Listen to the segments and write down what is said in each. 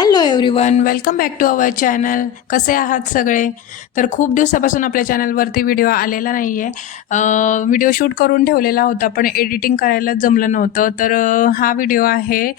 Hello everyone welcome back to our channel कसे आहात सगळे? तर खूप दिवसापासून आपल्या चॅनलवरती व्हिडिओ आलेला नाही आहे व्हिडिओ शूट करून ठेवलेला होता पण एडिटिंग करायला जमलं नव्हतं. तर हा व्हिडिओ आहे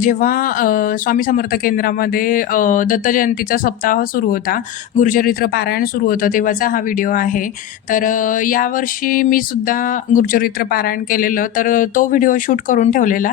जेव्हा स्वामी समर्थ केंद्रामध्ये दत्त जयंतीचा सप्ताह सुरू होता गुरुचरित्र पारायण सुरू होतं तेव्हाचा हा व्हिडिओ आहे. तर यावर्षी मी सुद्धा गुरुचरित्र पारायण केलेलं तर तो व्हिडिओ शूट करून ठेवलेला.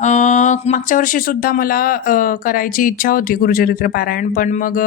मागच्या वर्षीसुद्धा मला करायची इच्छा होती गुरुचरित्र पारायण पण मग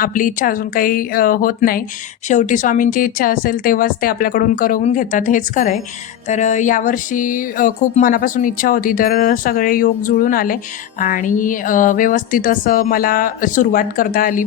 आपली इच्छा अजून काही होत नाही. शेवटी स्वामींची इच्छा असेल तेव्हाच ते आपल्याकडून करवून घेतात हेच खरं आहे. तर यावर्षी खूप मनापासून इच्छा होती तर सगळे योग जुळून आले. आणि व्यवस्थित असं मला सुरुवात करता आली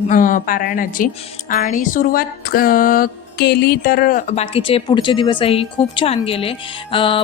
पारायणाची. आणि सुरुवात केली तर बाकीचे पुढचे दिवसही खूप छान गेले.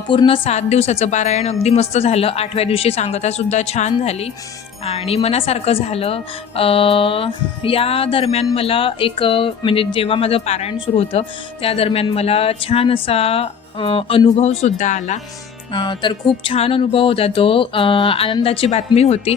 पूर्ण सात दिवसाचं पारायण अगदी मस्त झालं. आठव्या दिवशी सांगतासुद्धा छान झाली. आणि मनासारखं झालं. या दरम्यान मला एक म्हणजे जेव्हा माझं पारायण सुरू होतं त्या दरम्यान मला छान असा अनुभवसुद्धा आला. तर खूप छान अनुभव होता तो. आनंदाची बातमी होती.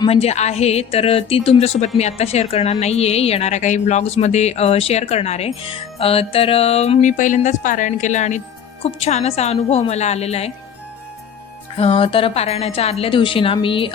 म्हणजे आहे तर ती तुमच्यासोबत मी आत्ता शेअर करणार नाही आहे येणाऱ्या काही ब्लॉग्समध्ये शेअर करणार आहे. तर मी पहिल्यांदाच पारायण केलं आणि खूप छान असा अनुभव मला आलेला आहे. तर पारायणाच्या आदल्या दिवशी ना मी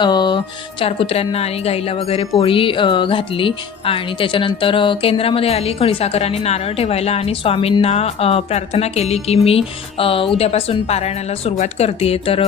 चार कुत्र्यांना आणि गाईला वगैरे पोळी घातली. आणि त्याच्यानंतर केंद्रामध्ये आली खडीसाखर आणि नारळ ठेवायला आणि स्वामींना प्रार्थना केली की मी उद्यापासून पारायणाला सुरुवात करते तर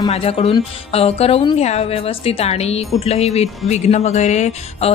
माझ्याकडून करवून घ्या व्यवस्थित आणि कुठलंही वि विघ्न वगैरे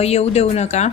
येऊ देऊ नका.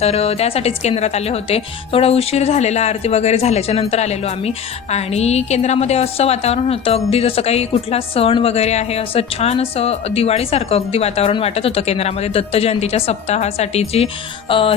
तर त्यासाठीच केंद्रात आले होते. थोडा उशीर झालेला आरती वगैरे झाल्याच्यानंतर आलेलो आम्ही. आणि केंद्रामध्ये असं वातावरण होतं अगदी जसं काही कुठला सण वगैरे आहे असं छान असं दिवाळीसारखं अगदी वातावरण वाटत होतं केंद्रामध्ये. दत्त जयंतीच्या सप्ताहासाठीची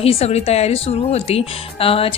ही सगळी तयारी सुरू होती.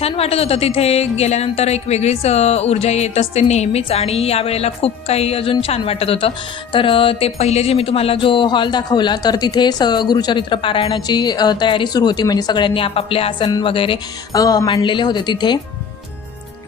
छान वाटत होतं तिथे गेल्यानंतर एक वेगळीच ऊर्जा येत असते नेहमीच आणि यावेळेला खूप काही अजून छान वाटत होतं. तर ते पहिले जे मी तुम्हाला जो हॉल दाखवला तर तिथे स गुरुचरित्र पारायणाची तयारी सुरू होती. म्हणजे सगळ्यांनी आपापले आसन वगैरे मांडलेले होते तिथे.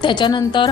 त्याच्यानंतर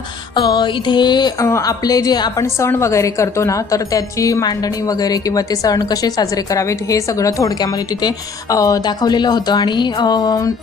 इथे आपले जे आपण सण वगैरे करतो ना तर त्याची मांडणी वगैरे किंवा ते सण कसे साजरे करावेत हे सगळं थोडक्यामध्ये तिथे दाखवलेलं होतं. आणि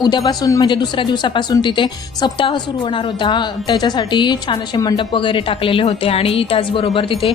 उद्यापासून म्हणजे दुसऱ्या दिवसापासून तिथे सप्ताह सुरू होणार होता. त्याच्यासाठी छान असे मंडप वगैरे टाकलेले होते. आणि त्याचबरोबर तिथे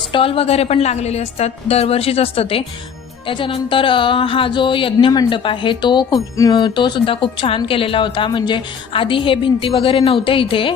स्टॉल वगैरे पण लागलेले असतात. दरवर्षीच असतं ते. त्याच्यानंतर हा जो यज्ञ मंडप आहे तो खूप तो सुद्धा खूप छान केलेला होता म्हणजे आधी हे भिंती वगैरे नव्हते इथे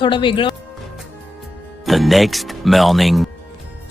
थोडं वेगळं The next morning.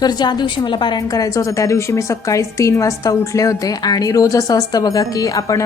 तर ज्या दिवशी मला पारायण करायचं होतं त्या दिवशी मी सकाळीच तीन वाजता उठले होते. आणि रोज असं असतं बघा की आपण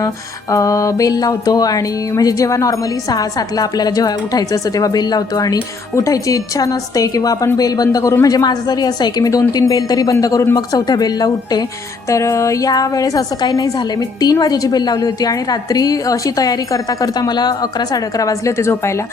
बेल लावतो आणि म्हणजे जेव्हा नॉर्मली सहा सातला आपल्याला जेव्हा उठायचं असतं तेव्हा बेल लावतो. आणि उठायची इच्छा नसते किंवा आपण बेल बंद करून म्हणजे माझं तरी असं आहे की मी दोन तीन बेल तरी बंद करून मग चौथ्या बेलला उठते. तर यावेळेस या वेळेस असं काही नाही झालं मी तीन वाजेची बेल लावली होती आणि रात्री अशी तयारी करता करता मला अकरा साडे अकरा वाजले होते झोपायला.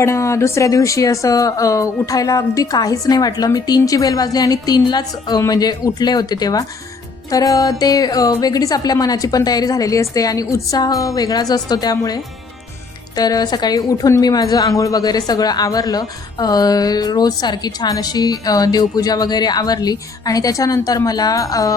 पण दुसऱ्या दिवशी असं उठायला अगदी काहीच नाही वाटलं. मी तीनची बेल वाजली आणि तीनलाच म्हणजे उठले होते तेव्हा. तर ते वेगळीच आपल्या मनाची पण तयारी झालेली असते आणि उत्साह वेगळाच असतो त्यामुळे. तर सकाळी उठून मी माझं आंघोळ वगैरे सगळं आवरलं. रोजसारखी रोज सारखी छान अशी देवपूजा वगैरे आवरली. आणि त्याच्यानंतर मला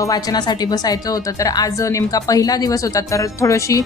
वाचनासाठी बसायचं होतं. तर आज नेमका पहिला दिवस होता. तर थोडीशी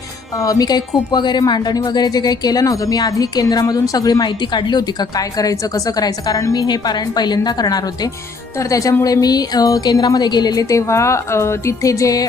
मी काही खूप वगैरे मांडणी वगैरे जे काही केलं नव्हतं. मी आधी केंद्रामधून सगळी माहिती काढली होती का काय करायचं कसं करायचं. कारण मी हे पारायण पहिल्यांदा करणार होते. तर त्याच्यामुळे मी केंद्रामध्ये गेलेले तेव्हा तिथे जे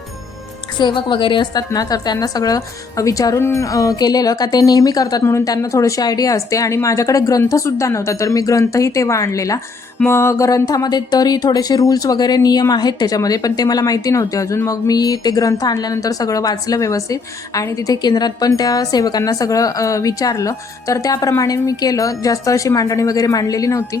सेवक वगैरे असतात ना तर त्यांना सगळं विचारून केलेलं का ते नेहमी करतात म्हणून त्यांना थोडीशी आयडिया असते. आणि माझ्याकडे ग्रंथसुद्धा नव्हता तर मी ग्रंथही तेव्हा आणलेला. मग ग्रंथामध्ये तरी थोडेसे रूल्स वगैरे नियम आहेत त्याच्यामध्ये पण ते मला माहिती नव्हते अजून. मग मी ते ग्रंथ आणल्यानंतर सगळं वाचलं व्यवस्थित आणि तिथे केंद्रात पण त्या सेवकांना सगळं विचारलं. तर त्याप्रमाणे मी केलं. जास्त अशी मांडणी वगैरे मांडलेली नव्हती.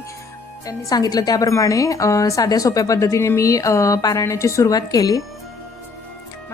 त्यांनी सांगितलं त्याप्रमाणे साध्या सोप्या पद्धतीने मी पारायणाची सुरुवात केली.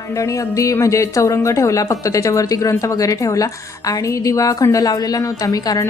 मांडणी अगदी म्हणजे चौरंग ठेवला फक्त त्याच्यावरती ग्रंथ वगैरे ठेवला आणि दिवा खंड लावलेला नव्हता मी कारण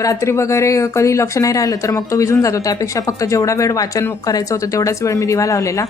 रात्री वगैरे कधी लक्ष नाही राहिलं तर मग तो विजून जातो. त्यापेक्षा फक्त जेवढा वेळ वाचन करायचं होतं तेवढाच वेळ मी दिवा लावलेला.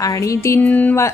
आणि तीन वा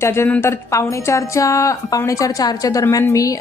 त्याच्यानंतर पावणेचारच्या पावणेचार चारच्या दरम्यान मी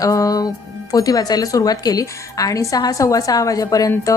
पोथी वाचायला सुरुवात केली आणि सहा सव्वा सहा वाजेपर्यंत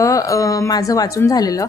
माझं वाचून झालेलं.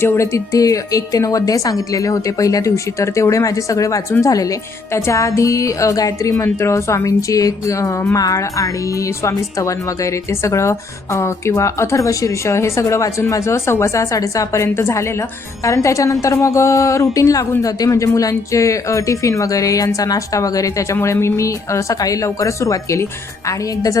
जेवढे तिथे एक ते नऊ अध्याय सांगितलेले होते पहिल्या दिवशी तर तेवढे माझे सगळे वाचून झालेले. त्याच्या आधी गायत्री मंत्र स्वामींची एक माळ आणि स्वामी स्तवन वगैरे ते सगळं किंवा अथर्व शीर्ष हे सगळं वाचून माझं सव्वा सहा साडेसहापर्यंत झालेलं. कारण त्याच्यानंतर मग रुटीन लागून जाते. म्हणजे मुलांचे टिफिन वगैरे यांचा नाश्ता वगैरे त्याच्यामुळे मी मी सकाळी लवकरच सुरुवात केली. आणि एकदाचा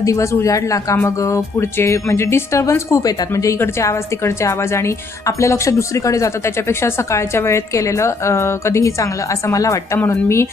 दिवस उजाडला का मग पुढचे म्हणजे डिस्टर्बन्स खूप येतात. म्हणजे इकडचे आवाज तिकडचे आवाज आणि आपलं लक्ष दुसरीकडे जातं. त्याच्यापेक्षा सकाळच्या वेळेत केलेलं कधीही चांगलं असं मला वाटतं. म्हणून मी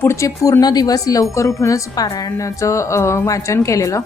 पुढचे पूर्ण दिवस लवकर उठूनच पारायणाचं वाचन केलेलं.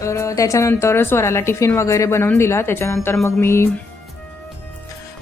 तर त्याच्यानंतर स्वराला टिफिन वगैरे बनवून दिला. त्याच्यानंतर मग मी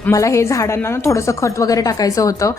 मला हे झाडांना ना थोडंसं खत वगैरे टाकायचं होतं.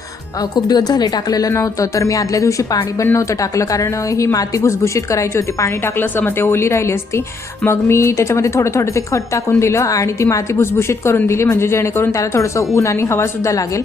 खूप दिवस झाले टाकलेलं नव्हतं तर मी आदल्या दिवशी पाणी पण नव्हतं टाकलं कारण ही माती भुसभुशीत करायची होती. पाणी टाकलं असं मग ते ओली राहिली असती. मग मी त्याच्यामध्ये थोडं थोडं ते खत टाकून दिलं आणि ती माती भुसभुशीत करून दिली म्हणजे जेणेकरून त्याला थोडंसं ऊन आणि हवासुद्धा लागेल.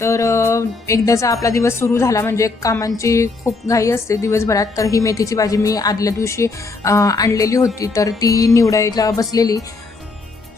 तर एकदाचा आपला दिवस सुरू झाला म्हणजे कामांची खूप घाई असते दिवसभरात तर ही मेथीची भाजी मी आदल्या दिवशी आणलेली होती. तर ती निवडायला बसलेली.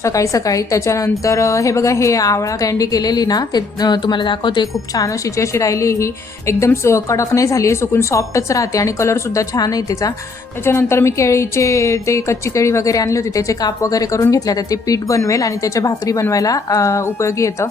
सकाळी सकाळी. त्याच्यानंतर हे बघा हे आवळा कँडी केलेली ना ते तुम्हाला दाखवते. खूप छान अशीची अशी राहिली ही. एकदम कडक नाही झाली आहे सुकून सॉफ्टच राहते आणि कलरसुद्धा छान आहे त्याचा त्याच्यानंतर मी केळीचे ते कच्ची केळी वगैरे आणली होती. त्याचे काप वगैरे करून घेतल्या तर ते पीठ बनवेल आणि त्याच्या भाकरी बनवायला उपयोगी येतं.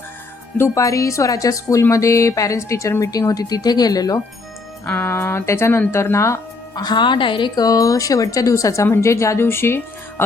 दुपारी स्वराच्या स्कूलमध्ये पॅरेंट्स टीचर मीटिंग होती तिथे गेलेलो. त्याच्यानंतर ना हा डायरेक्ट शेवटच्या दिवसाचा. म्हणजे ज्या दिवशी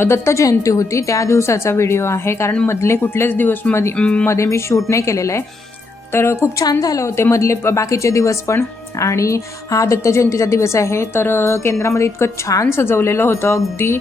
दत्त जयंती होती त्या दिवसाचा व्हिडिओ आहे. कारण मधले कुठलेच दिवसमध्ये मध्ये मी शूट नाही केलेलं आहे. तर खूप छान झालं होते मधले प- बाकीचे दिवस पण. आणि हा दत्त जयंतीचा दिवस आहे. तर केंद्रामध्ये इतकं छान सजवलेलं होतं. अगदी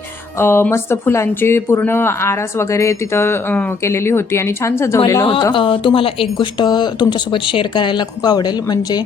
मस्त फुलांची पूर्ण आरास वगैरे तिथं केलेली होती आणि छान सजवलेलं होतं. तुम्हाला एक गोष्ट तुमच्यासोबत शेअर करायला खूप आवडेल. म्हणजे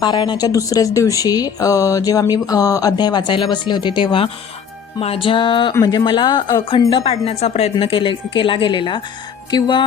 पारायणाच्या दुसऱ्याच दिवशी जेव्हा मी अध्याय वाचायला बसले होते तेव्हा माझ्या म्हणजे मला खंड पाडण्याचा प्रयत्न केले केला गेलेला. किंवा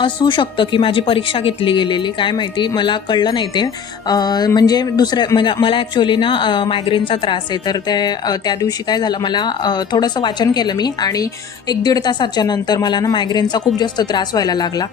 असू शकतं की माझी परीक्षा घेतली गेलेली काय माहिती मला कळलं नाही ते. म्हणजे दुसऱ्या म्हणजे मला ॲक्च्युली ना मायग्रेनचा त्रास आहे. तर ते त्या दिवशी काय झालं मला थोडंसं वाचन केलं मी आणि एक दीड तासाच्या नंतर मला ना मायग्रेनचा खूप जास्त त्रास व्हायला लागला.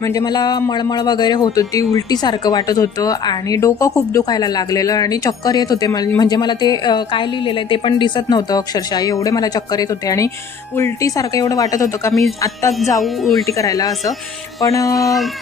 म्हणजे मला मळमळ वगैरे होत होती उलटीसारखं वाटत होतं आणि डोकं खूप दुखायला लागलेलं आणि चक्कर येत होते. म्हणजे मला ते काय लिहिलेलं आहे ते पण दिसत नव्हतं अक्षरशः. एवढे मला चक्कर येत होते आणि उलटीसारखं एवढं वाटत होतं का मी आत्ताच जाऊ उलटी करायला असं. पण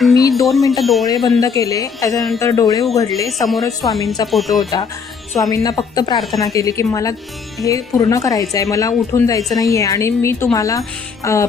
मी दोन मिनटं डोळे बंद केले. त्याच्यानंतर डोळे उघडले. समोरच स्वामींचा फोटो होता. स्वामींना फक्त प्रार्थना केली की मला हे पूर्ण करायचं आहे मला उठून जायचं नाही आहे आणि मी तुम्हाला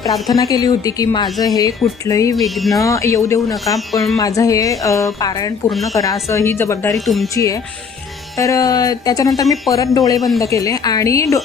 प्रार्थना केली होती की माझं हे कुठलंही विघ्न येऊ देऊ नका. पण माझं हे पारायण पूर्ण करा. असं ही जबाबदारी तुमची आहे. तर त्याच्यानंतर मी परत डोळे बंद केले आणि डो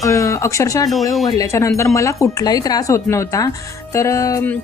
अक्षरशः डोळे उघडल्याच्या नंतर मला कुठलाही त्रास होत नव्हता. तर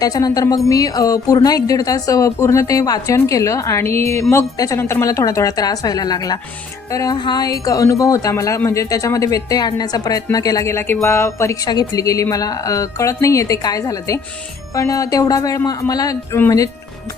त्याच्यानंतर मग मी पूर्ण एक दीड तास पूर्ण ते वाचन केलं आणि मग त्याच्यानंतर मला थोडा थोडा त्रास व्हायला लागला. तर हा एक अनुभव होता मला. म्हणजे त्याच्यामध्ये व्यत्यय आणण्याचा प्रयत्न केला गेला किंवा परीक्षा घेतली गेली मला कळत नाही आहे ते काय झालं ते. पण तेवढा वेळ म मला म्हणजे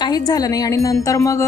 काहीच झालं नाही आणि नंतर मग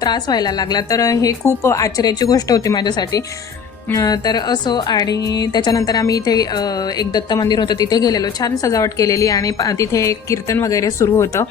त्रास व्हायला लागला. तर हे खूप आश्चर्याची गोष्ट होती माझ्यासाठी. तर असो आणि त्याच्यानंतर आम्ही इथे एक दत्त मंदिर होतं तिथे गेलेलो. छान सजावट केलेली आणि तिथे एक कीर्तन वगैरे सुरू होतं.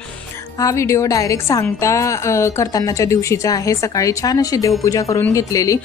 हा व्हिडिओ डायरेक्ट सांगता करतानाच्या दिवशीचा आहे. सकाळी छान अशी देवपूजा करून घेतलेली.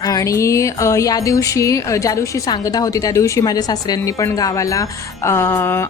आणि या दिवशी ज्या दिवशी सांगता होती त्या दिवशी माझ्या सासऱ्यांनी पण गावाला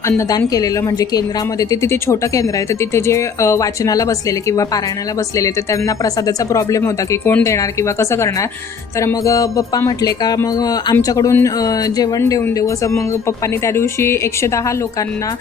अन्नदान केलेलं. म्हणजे केंद्रामध्ये ते तिथे छोटं केंद्र आहे. तर तिथे जे वाचनाला बसलेले किंवा पारायणाला बसलेले तर त्यांना प्रसादाचा प्रॉब्लेम होता की कोण देणार किंवा कसं करणार. तर मग पप्पा म्हटले का मग आमच्याकडून जेवण देऊन देऊ असं मग पप्पांनी त्या दिवशी एकशे दहा लोकांना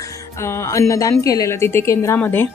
अन्नदान केलेलं तिथे केंद्रामध्ये.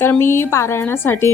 तर मी पारायणासाठी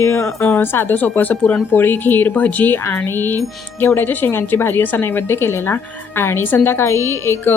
साधं सोपं असं पुरणपोळी खीर भजी आणि घेवड्याच्या शेंगांची भाजी असा नैवेद्य केलेला. आणि संध्याकाळी एक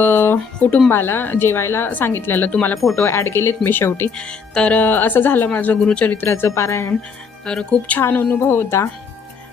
कुटुंबाला जेवायला सांगितलेलं. तुम्हाला फोटो ॲड केलेत मी शेवटी. तर असं झालं माझं गुरुचरित्राचं पारायण. तर खूप छान अनुभव होता.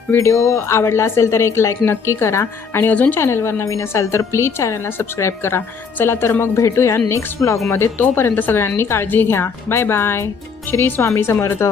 व्हिडिओ आवडला असेल तर एक लाईक नक्की करा. आणि अजून चॅनलवर नवीन असाल तर प्लीज चॅनलला सबस्क्राईब करा. चला तर मग भेटूया नेक्स्ट ब्लॉगमध्ये तोपर्यंत सगळ्यांनी काळजी घ्या. Bye bye Shri Swami Samarth.